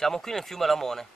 Siamo qui nel fiume Lamone.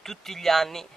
Tutti gli anni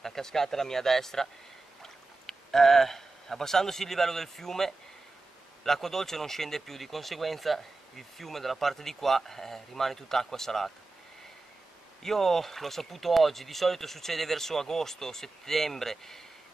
la cascata alla mia destra, eh, abbassandosi il livello del fiume, l'acqua dolce non scende più, di conseguenza il fiume dalla parte di qua eh, rimane tutta acqua salata. Io l'ho saputo oggi, di solito succede verso agosto, settembre,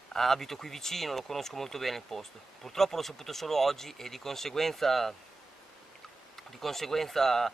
abito qui vicino, lo conosco molto bene il posto. Purtroppo l'ho saputo solo oggi e di conseguenza, di conseguenza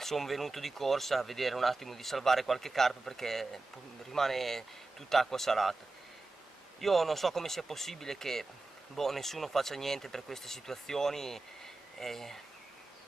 sono venuto di corsa a vedere un attimo di salvare qualche carpa perché rimane tutta acqua salata. Io non so come sia possibile che boh, nessuno faccia niente per queste situazioni e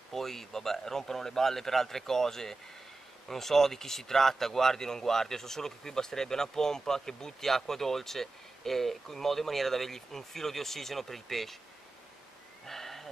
poi vabbè, rompono le balle per altre cose, non so di chi si tratta, guardi o non guardi, so solo che qui basterebbe una pompa che butti acqua dolce e in modo e maniera da avergli un filo di ossigeno per i pesci.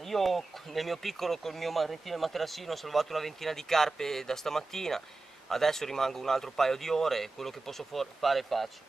Io nel mio piccolo col mio retino e materassino ho salvato una ventina di carpe da stamattina, adesso rimango un altro paio di ore, quello che posso fare faccio.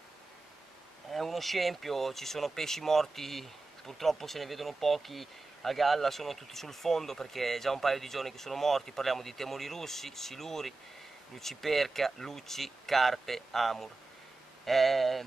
È uno scempio, ci sono pesci morti, purtroppo se ne vedono pochi a galla, sono tutti sul fondo perché è già un paio di giorni che sono morti, parliamo di temori russi, siluri, luciperca, lucci, carpe, amur. È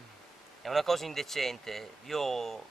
una cosa indecente, io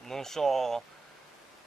non so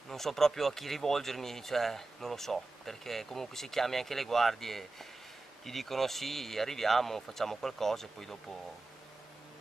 non so proprio a chi rivolgermi, cioè non lo so, perché comunque si chiami anche le guardie, ti dicono sì, arriviamo, facciamo qualcosa e poi dopo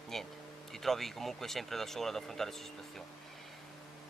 niente, ti trovi comunque sempre da solo ad affrontare queste situazioni.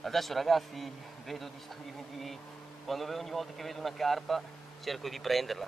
Adesso ragazzi, vedo di, di, quando ogni volta che vedo una carpa cerco di prenderla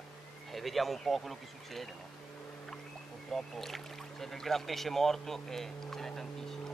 e vediamo un po' quello che succede. No? Purtroppo c'è del gran pesce morto e ce n'è tantissimo.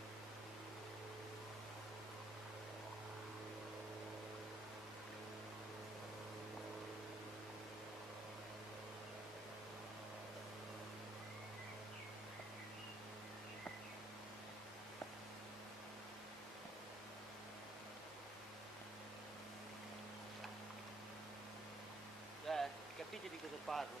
Parlo?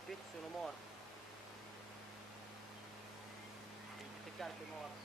I pesci sono morti. Tutte carte morte.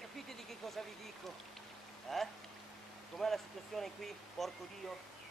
Capite di che cosa vi dico? Eh? Com'è la situazione qui? Porco Dio?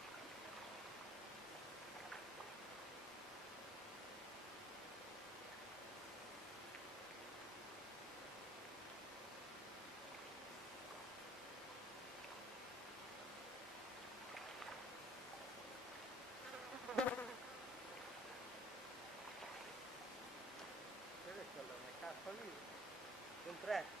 Sono tre.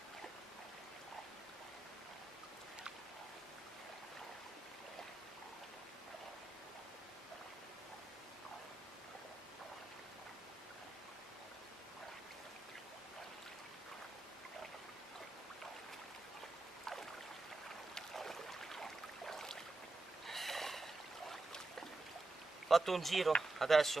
Fatto un giro adesso.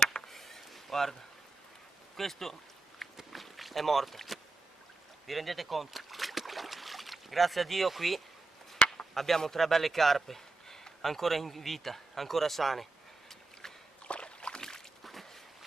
Guarda. Questo è morto. Vi rendete conto? Grazie a Dio qui abbiamo tre belle carpe ancora in vita ancora sane.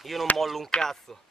Io non mollo un cazzo